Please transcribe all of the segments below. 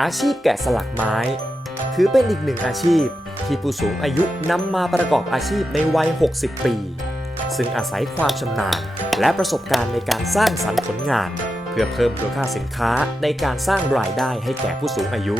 อาชีพแกะสลักไม้ ถือเป็นอีกหนึ่งอาชีพ ที่ผู้สูงอายุนำมาประกอบอาชีพในวัย 60 ปี ซึ่งอาศัยความชำนาญ และประสบการณ์ในการสร้างสรรค์ผลงาน เพื่อเพิ่มมูลค่าสินค้าในการสร้างรายได้ให้แก่ผู้สูงอายุ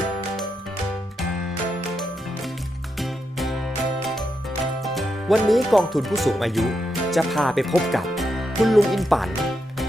วันนี้กองทุนผู้สูงอายุจะพาไปพบกับ คุณลุงอินปัน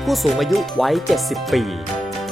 ผู้สูงอายุวัย70 ปี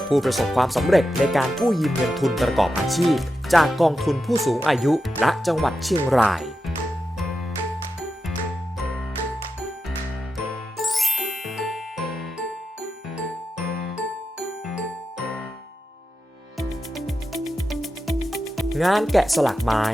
ผู้ประสบความสำเร็จในการกู้ยืมเงินทุนประกอบอาชีพ จากกองทุนผู้สูงอายุณจังหวัดเชียงรายงานแกะสลักไม้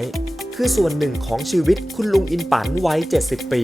คือส่วนหนึ่งของชีวิตคุณลุงอินปันวัย 70 ปี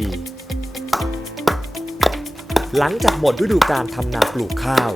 หลังจากหมดฤดูการทำนาปลูกข้าว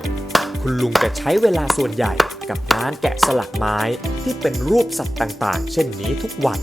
คุณลุงจะใช้เวลาส่วนใหญ่กับงานแกะสลักไม้ที่เป็นรูปสัตว์ต่างๆ เช่นนี้ทุกวัน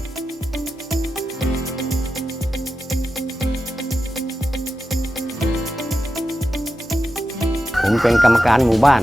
ผมเป็นกรรมการหมู่บ้าน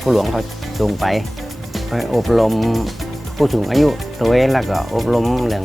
ผู้หลวงเขาส่งไปไปอบรมผู้สูงอายุตัวเองแล้วก็อบรมเรื่อง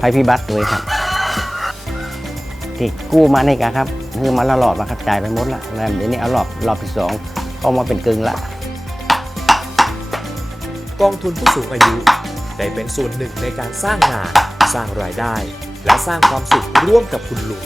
ภัยพิบัติตัวเองครับ ที่กู้มานี่กันครับ คือมาละหลอบมาครับจ่ายไปหมดละแล้วเดี๋ยวนี้เอารอบรอบที่สองเอามาเป็นกึ่งละ กองทุนผู้สูงอายุได้เป็นส่วนหนึ่งในการสร้างงาน สร้างรายได้ และสร้างความสุขร่วมกับคุณลุง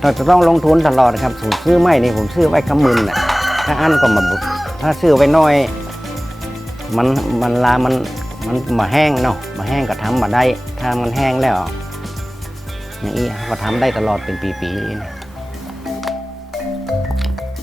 เราจะต้องลงทุนตลอดครับผมซื้อไม่นี่ผมซื้อไว้คำมึนน่ะถ้าอันก็มาบุถ้าซื้อไว้น้อย มันมันลามันมันมาแห้งเนาะมาแห้งก็ทำมาได้ ถ้ามันแห้งแล้ว อย่างนี้ก็ทำได้ตลอดเป็นปีๆเลยนะ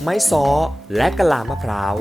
ไม้ซ้อและกะลามะพร้าว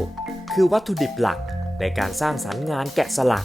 คือวัตถุดิบหลักในการสร้างสรรค์งานแกะสลัก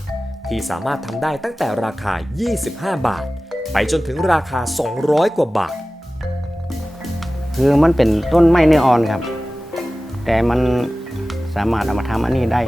ที่สามารถทำได้ตั้งแต่ราคา 25 บาท ไปจนถึงราคา 200 กว่าบาท คือมันเป็นต้นไม้เนื้ออ่อนครับ แต่มันสามารถเอามาทำอันนี้ได้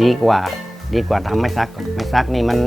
ดีกว่าดีกว่าทำไม้ซักไม้ซักนี่มัน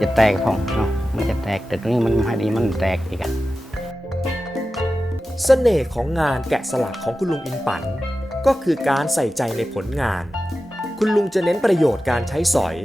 จะแตกพองเนาะ มันจะแตกแต่ตรงนี้มันไม่ดีมันแตกอีกอะเสน่ห์ของงานแกะสลักของคุณลุงอินปัน ก็คือการใส่ใจในผลงาน คุณลุงจะเน้นประโยชน์การใช้สอย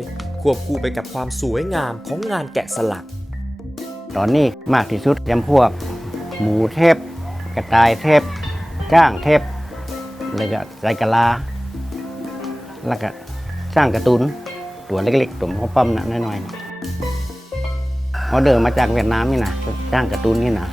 ควบคู่ไปกับความสวยงามของงานแกะสลัก ตอนนี้มากที่สุดยำพวก หมูเทพ กระต่ายเทพ จ้างเทพแล้วก็ใส่กะลา แล้วก็สร้างการะตุนตัวเล็กๆตัวพ่อปั้มนะน้อยๆ เขาเดินมาจากเวียดนามนี่นะจ้างการะตุนนี่นะ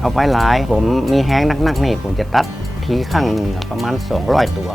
เอาไปหลาย ผมมีแห้งนักๆนี่ผมจะตัดทีข้างนึงประมาณ 200 ตัว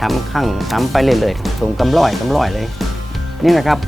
ทำข้างทำไปเรื่อยๆส่งกำร้อยกำร้อยเลย นี่นะครับ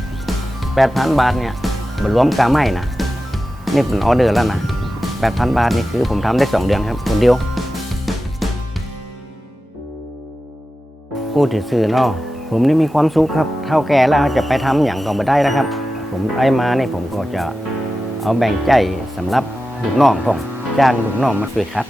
8,000 บาทเนี่ยบรวมกาไม่นะนี่เป็นออเดอร์แล้วนะ8,000 บาทนี่คือผมทำได้ 2 เดือนครับคนเดียวพูดถึงสื่อเนอะผมนี่มีความสุขครับ เท่าแก่แล้วจะไปทำอย่างก็ไม่ได้แล้วครับ ผมได้มานี่ผมก็จะเอาแบ่งใจสำหรับลูกน้องผมจ้างลูกน้องมาช่วยคัด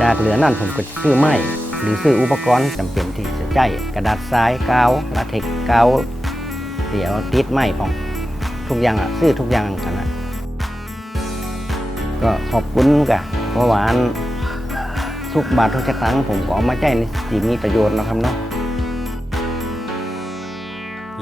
จากเหลือนั่นผมก็ซื้อไม้หรือซื้ออุปกรณ์จำเป็นที่จะใช้กระดาษทรายกาวลาเทกกาวเดี๋ยวติดไม้ผมทุกอย่างอะซื้อทุกอย่างขนาดก็ขอบคุณกะเพราะหวานทุกบาททุกสตางค์ผมก็เอามาใช้ในสิ่งมีประโยชน์นะครับเนาะ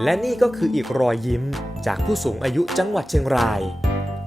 และนี่ก็คืออีกรอยยิ้มจากผู้สูงอายุจังหวัดเชียงราย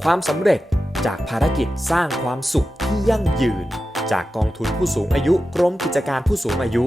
ความสำเร็จจากภารกิจสร้างความสุขที่ยั่งยืน จากกองทุนผู้สูงอายุกรมกิจการผู้สูงอายุ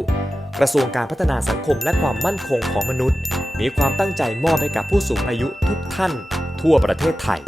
กระทรวงการพัฒนาสังคมและความมั่นคงของมนุษย์ มีความตั้งใจมอบให้กับผู้สูงอายุทุกท่าน ทั่วประเทศไทย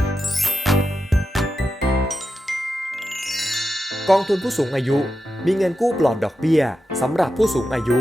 กองทุนผู้สูงอายุมีเงินกู้ปลอดดอกเบี้ย สำหรับผู้สูงอายุ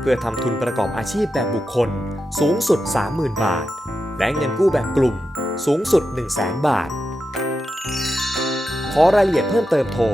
เพื่อทำทุนประกอบอาชีพแบบบุคคล สูงสุด 30,000 บาท และเงินกู้แบบกลุ่ม สูงสุด 100,000 บาท ขอรายละเอียดเพิ่มเติมโทร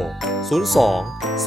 02 354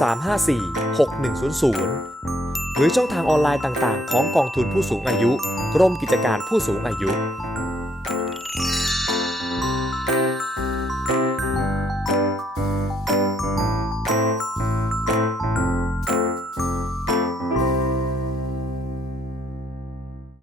6100 หรือช่องทางออนไลน์ต่างๆ ของกองทุนผู้สูงอายุ กรมกิจการผู้สูงอายุ